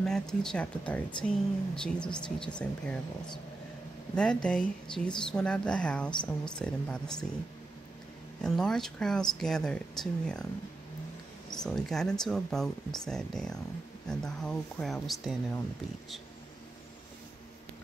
Matthew chapter 13 Jesus teaches in parables. That day, Jesus went out of the house and was sitting by the sea, and large crowds gathered to him. So he got into a boat and sat down, and the whole crowd was standing on the beach.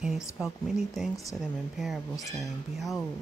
And he spoke many things to them in parables, saying, Behold,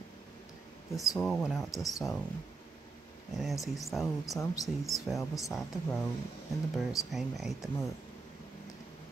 the soil went out to sow. And as he sowed, some seeds fell beside the road, and the birds came and ate them up.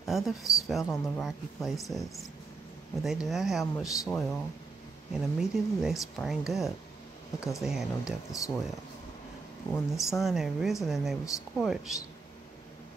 Others fell on the rocky places, where they did not have much soil, and immediately they sprang up, because they had no depth of soil. But when the sun had risen and they were scorched,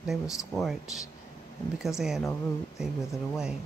they were scorched, and because they had no root, they withered away.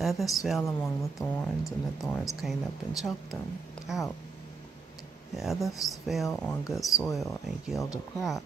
Others fell among the thorns, and the thorns came up and choked them out. The others fell on good soil and yielded a crop,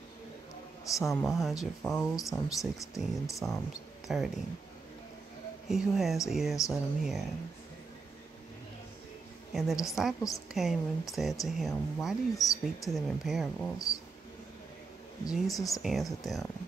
some a hundredfold, some sixty, and some thirty. He who has ears, let him hear. And the disciples came and said to him, Why do you speak to them in parables? Jesus answered them,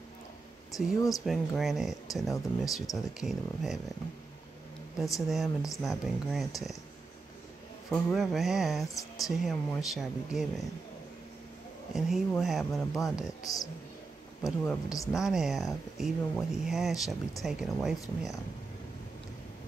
To you has been granted to know the mysteries of the kingdom of heaven, but to them it has not been granted. For whoever has, to him more shall be given, and he will have an abundance. But whoever does not have, even what he has shall be taken away from him.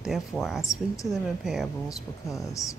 Therefore I speak to them in parables, because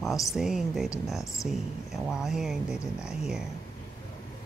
while seeing they do not see, and while hearing they do not hear,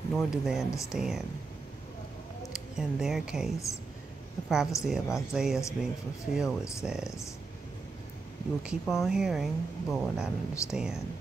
nor do they understand. In their case, the prophecy of Isaiah is being fulfilled, it says, You will keep on hearing, but will not understand.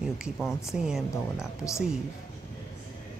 You will keep on seeing, but will not perceive.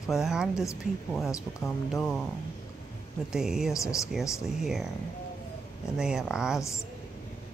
For the heart of this people has become dull, with their ears are scarcely hear, and they have eyes,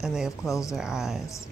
and they have closed their eyes.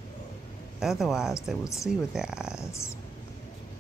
Otherwise, they would see with their eyes,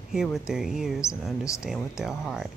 hear with their ears, and understand with their heart,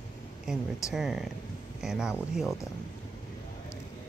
and return, and I would heal them.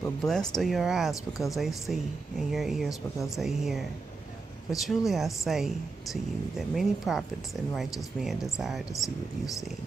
But blessed are your eyes because they see, and your ears because they hear. For truly I say to you that many prophets and righteous men desire to see what you see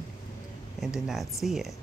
and did not see it,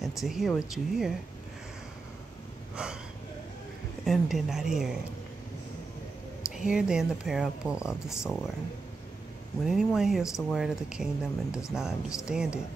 and to hear what you hear and did not hear it. Hear then the parable of the sower. When anyone hears the word of the kingdom and does not understand it,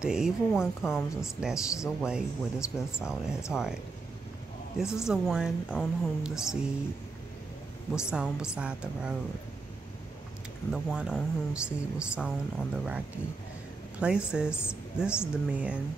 the evil one comes and snatches away what has been sown in his heart. This is the one on whom the seed was sown beside the road, the one on whom seed was sown on the rocky places, this is the man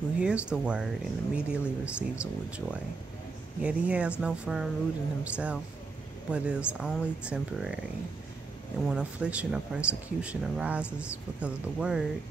who hears the word and immediately receives it with joy. Yet he has no firm root in himself, but is only temporary. And when affliction or persecution arises because of the word,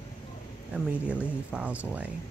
immediately he falls away.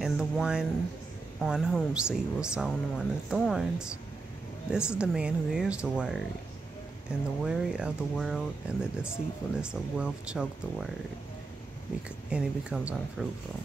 And the one on whom seed was sown among the thorns, this is the man who hears the word, and the worry of the world and the deceitfulness of wealth choke the word, and it becomes unfruitful.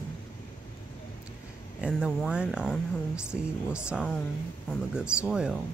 And the one on whom seed was sown on the good soil,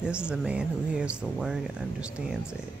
this is a man who hears the word and understands it,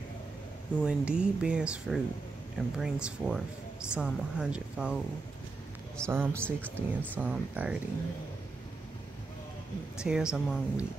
who indeed bears fruit and brings forth some a hundredfold, some sixty, and some thirty. Tares among wheat.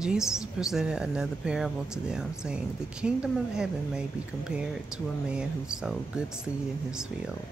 Jesus presented another parable to them, saying, The kingdom of heaven may be compared to a man who sowed good seed in his field.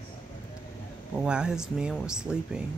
But while his men were sleeping,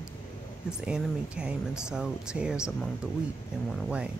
his enemy came and sowed tares among the wheat and went away.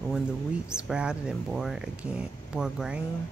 But when the wheat sprouted and bore again bore grain,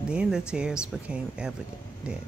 then the tares became evident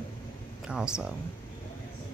also.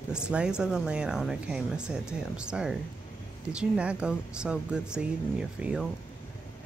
The slaves of the landowner came and said to him, Sir, did you not go sow good seed in your field?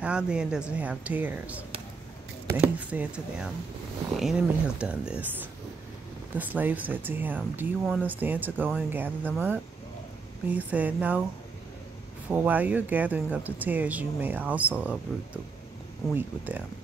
How then does it have tares? And he said to them, The enemy has done this. The slave said to him, Do you want us then to go and gather them up? But he said, No, for while you're gathering up the tares, you may also uproot the wheat with them.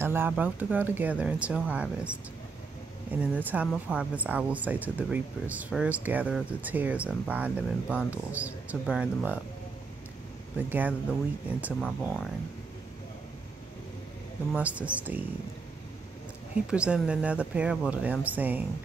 Allow both to grow together until harvest. And in the time of harvest, I will say to the reapers, First gather up the tares and bind them in bundles to burn them up, but gather the wheat into my barn. The mustard seed. He presented another parable to them, saying,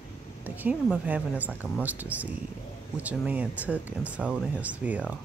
The kingdom of heaven is like a mustard seed, which a man took and sowed in his field.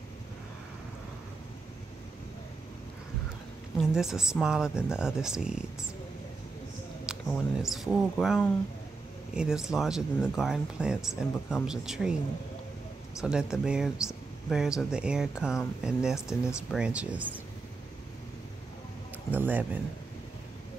And this is smaller than the other seeds. And when it is full grown, it is larger than the garden plants and becomes a tree, so that the birds, birds of the air come and nest in its branches. 11.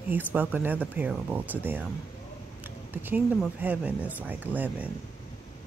He spoke another parable to them. The kingdom of heaven is like leaven,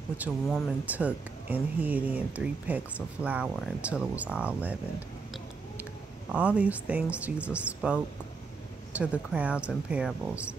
which a woman took and hid in three pecks of flour until it was all leavened. All these things Jesus spoke to the crowds in parables,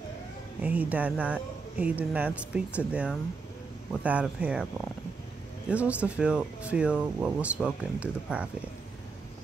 and he did not he did not speak to them without a parable. This was to fill, what was spoken through the prophet.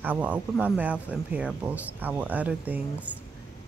I will open my mouth in parables. I will utter things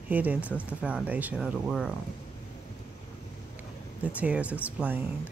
hidden since the foundation of the world. The tares explained.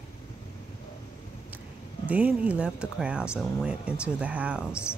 Then he left the crowds and went into the house.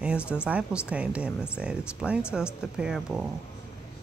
And his disciples came to him and said, Explain to us the parable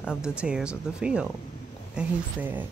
of the tares of the field. And he said,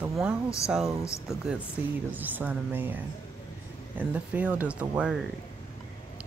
The one who sows the good seed is the Son of Man, and the field is the Word.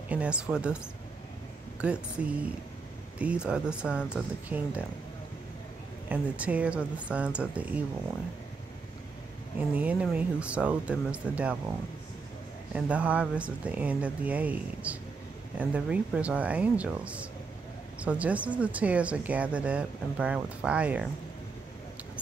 And as for the good seed, these are the sons of the kingdom, and the tares are the sons of the evil one. And the enemy who sowed them is the devil, and the harvest is the end of the age and the reapers are angels. So just as the tares are gathered up and burned with fire,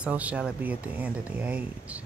so shall it be at the end of the age.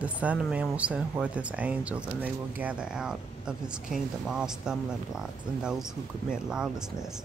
The Son of Man will send forth his angels, and they will gather out of his kingdom all stumbling blocks and those who commit lawlessness,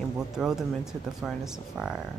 and will throw them into the furnace of fire.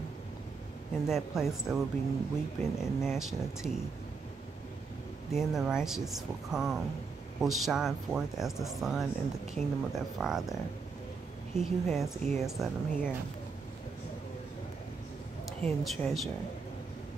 In that place there will be weeping and gnashing of teeth. Then the righteous will come will shine forth as the sun in the kingdom of their Father. He who has ears, let him hear. Hidden treasure.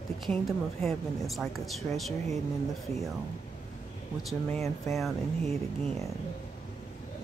The kingdom of heaven is like a treasure hidden in the field, which a man found and hid again.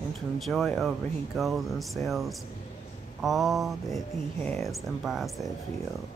And from joy over, he goes and sells all that he has and buys that field.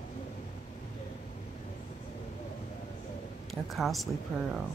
A costly pearl.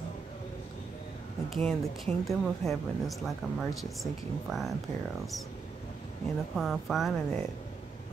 Again, the kingdom of heaven is like a merchant seeking fine pearls. And upon finding it,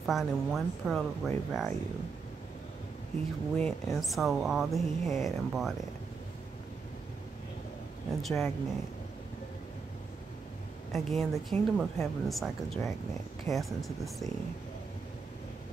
finding one pearl of great value, he went and sold all that he had and bought it. A dragnet. Again, the kingdom of heaven is like a dragnet cast into the sea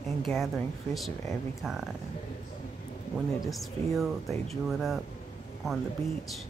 and gathering fish of every kind. When it is filled, they drew it up on the beach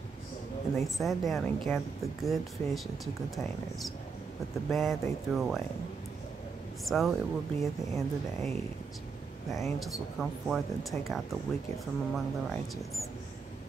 and they sat down and gathered the good fish into containers, but the bad they threw away. So it will be at the end of the age. The angels will come forth and take out the wicked from among the righteous,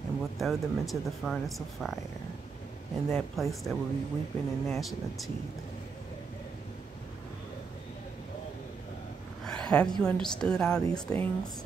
and will throw them into the furnace of fire. In that place there will be weeping and gnashing of teeth. Have you understood all these things?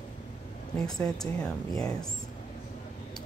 They said to him, Yes.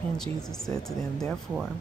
And Jesus said to them, Therefore,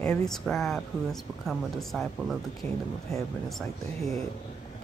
every scribe who has become a disciple of the kingdom of heaven is like the head,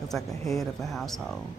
is like a head of a household,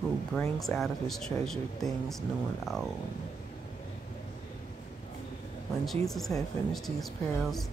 who brings out of his treasure things new and old. When Jesus had finished these parables,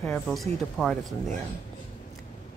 parables, he departed from there.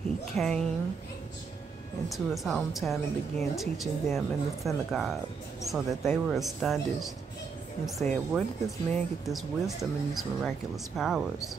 He came into his hometown and began teaching them in the synagogue, so that they were astonished and said, Where did this man get this wisdom and these miraculous powers?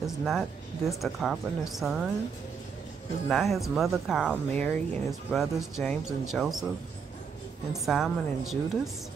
Is not this the carpenter's son? Is not his mother called Mary and his brothers James and Joseph and Simon and Judas?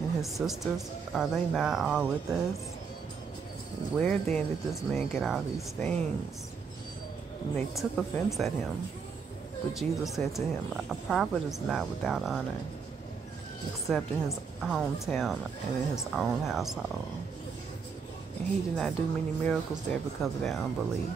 And his sisters, are they not all with us? Where then did this man get all these things? And they took offense at him. But Jesus said to him, A prophet is not without honor except in his hometown and in his own household. And he did not do many miracles there because of their unbelief.